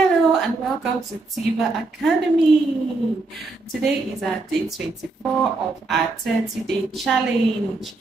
Hello and welcome to TIBAA Academy. Today is our day 24 of our 30 day challenge.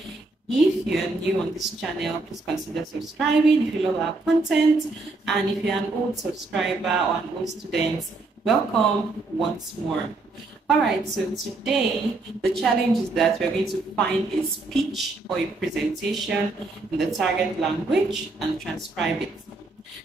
If you're new on this channel, please consider subscribing if you love our content. And if you're an old subscriber or an old student, welcome once more. All right, so today the challenge is that we're going to find a speech or a presentation in the target language and transcribe it.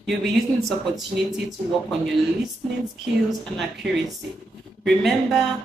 You'll be using this opportunity to work on your listening skills and accuracy. Remember,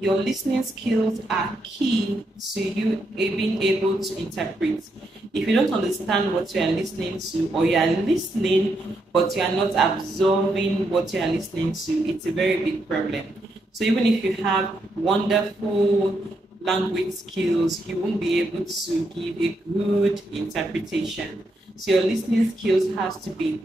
your listening skills are key to you being able to interpret. If you don't understand what you are listening to, or you are listening but you are not absorbing what you are listening to, it's a very big problem. So even if you have wonderful language skills, you won't be able to give a good interpretation. So your listening skills has to be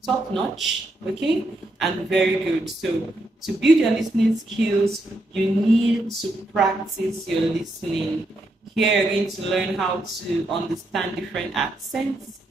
top notch, okay, and very good. So to build your listening skills, you need to practice your listening. Here you're going to learn how to understand different accents,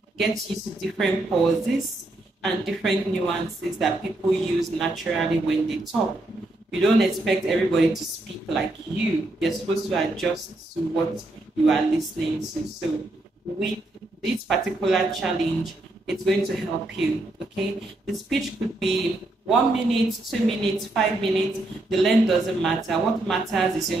get used to different pauses and different nuances that people use naturally when they talk. You don't expect everybody to speak like you. You're supposed to adjust to what you are listening to. So with this particular challenge, it's going to help you. Okay, the speech could be one minute, two minutes, five minutes. The length doesn't matter. What matters is your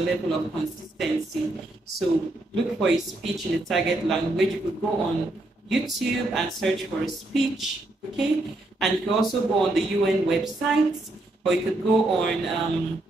level of consistency. So look for a speech in the target language. You could go on YouTube and search for a speech. Okay, and you can also go on the UN website, or you could go on um,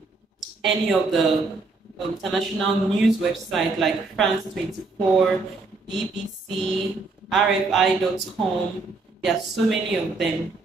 any of the international news website like France 24, BBC, RFI.com. There are so many of them.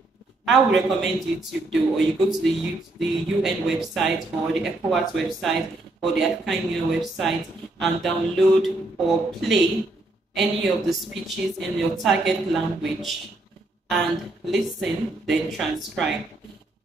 I would recommend YouTube though, or you go to the, U, the UN website or the ECOWAS website or the African Union website and download or play any of the speeches in your target language and listen, then transcribe.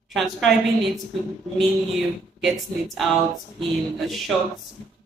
Transcribing it could mean you getting it out in a short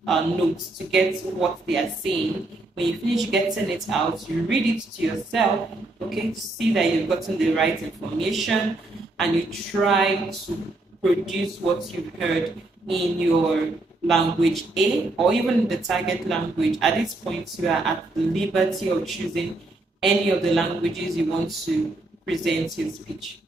uh, note to get what they are saying when you finish getting it out, you read it to yourself, okay, to see that you've gotten the right information and you try to produce what you've heard in your language A or even the target language. At this point, you are at the liberty of choosing any of the languages you want to present your speech.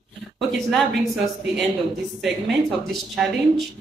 Okay, so that brings us to the end of this segment of this challenge.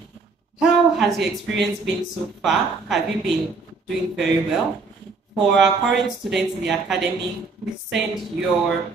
How has your experience been so far? Have you been doing very well? For our current students in the academy, we send your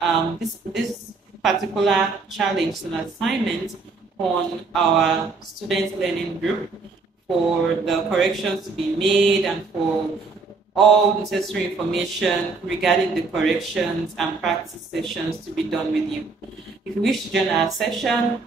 um, this this particular challenge and assignment on our student learning group for the corrections to be made and for all necessary information regarding the corrections and practice sessions to be done with you. If you wish to join our session,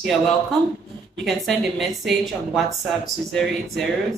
you're welcome. You can send a message on WhatsApp to 080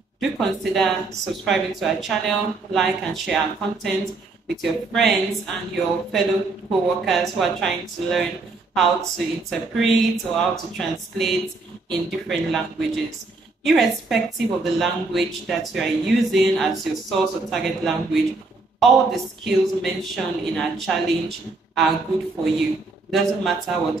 do consider subscribing to our channel, like and share our content with your friends and your fellow co-workers who are trying to learn how to interpret or how to translate in different languages. Irrespective of the language that you are using as your source or target language, all the skills mentioned in our challenge are good for you. Doesn't matter what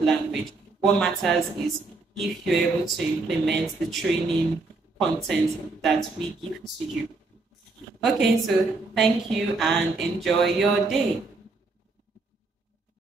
language. What matters is if you're able to implement the training content that we give to you. Okay, so thank you and enjoy your day.